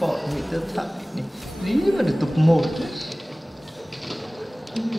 bỏ người ta thẳng này dí mà được tục một đấy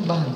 bằng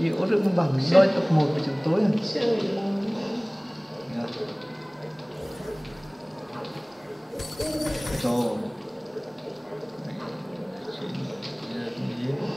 yếu được mà bằng đôi tục một của chúng tôi à Trời ơi. Dạ. Rồi.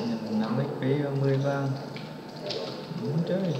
Nhận 5 XP và 10 vàng. Đúng chơi.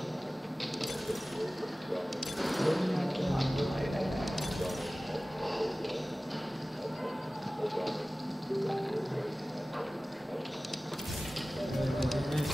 Tay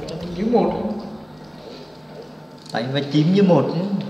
vẫn như một Tay phải chím như một chứ.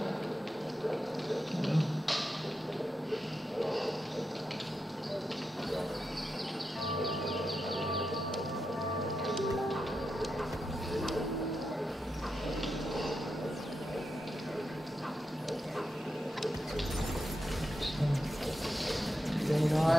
Đây thôi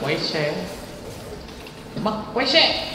Quay xe Bắt quay xe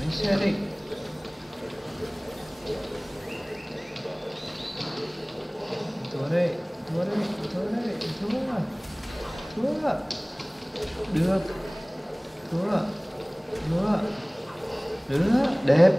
Đánh xe đi. Thua đây, thua đây, thua đây, thua. Thua. Được. Thua. Thua. Được, đẹp.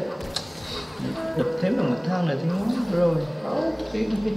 Đập thêm được một thang này thì ngon rồi. Không, đi đi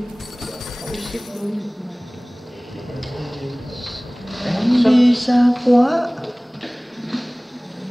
Không ship luôn Em đi xa quá.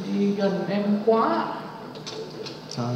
Đi gần em quá Thôi.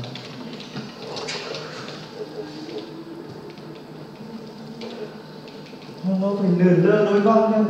Không có phải nửa lơ đôi con đâu.